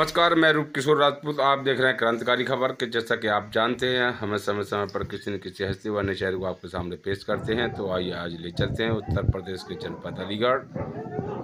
नमस्कार, मैं रूप किशोर राजपूत। आप देख रहे हैं क्रांतिकारी खबर के जैसा कि आप जानते हैं, हमें समय समय पर किसी न किसी हस्ती व नशहर को आपके सामने पेश करते हैं तो आइए आज ले चलते हैं उत्तर प्रदेश के जनपद अलीगढ़,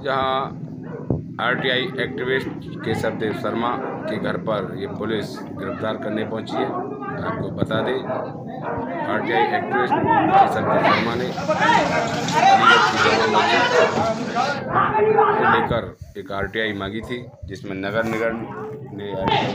जहाँ आरटीआई एक्टिविस्ट केशव देव शर्मा के घर पर ये पुलिस गिरफ़्तार करने पहुँची है। आपको बता दें, आरटीआई एक्टिविस्ट केशव देव शर्मा ने लेकर एक आरटीआई मांगी थी, जिसमें नगर निगम ने आरटीआई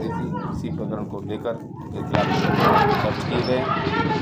दी थी। इसी प्रकरण को लेकर के दर्ज किए गए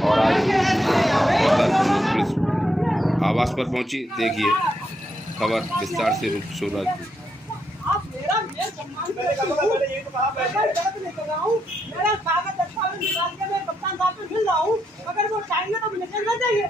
और आज पुलिस आवास पर पहुँची। देखिए, खबर विस्तार से रूप सूरज अगर वो चाहेंगे तो निकल ना चाहिए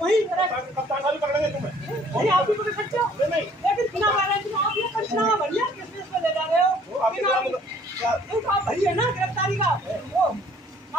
वही कप्तान साहब पकड़ेंगे तुम्हें आप भी पकड़ सकते हो लेकिन बिना वारंट में आप ये पंचना भरिए किस केस पे ले जा रहे हो? बिना नहीं तो आप भरिए ना गिरफ्तारी का। वो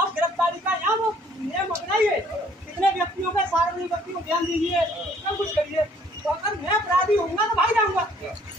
आप गिरफ्तारी का यहाँ वो नियम अपनाइए कितने व्यक्तियों के सार्वजनिक व्यक्ति को ध्यान दीजिए। सब कुछ करिए। तो अगर मैं अपराधी हूँगा तो भाई जाऊँगा।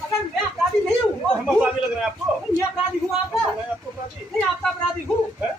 अगर मैं अपराधी नहीं हूँ हम अपराधी लग रहे हैं आपको। मैं अपराधी हूँ आपका। नहीं आपका अपराधी हूँ। है?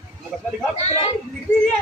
लिखा दीजिए।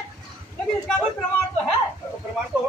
लेकिन इसका कोई प्रमाण तो है। तो प्रमाण तो दे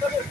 Come on.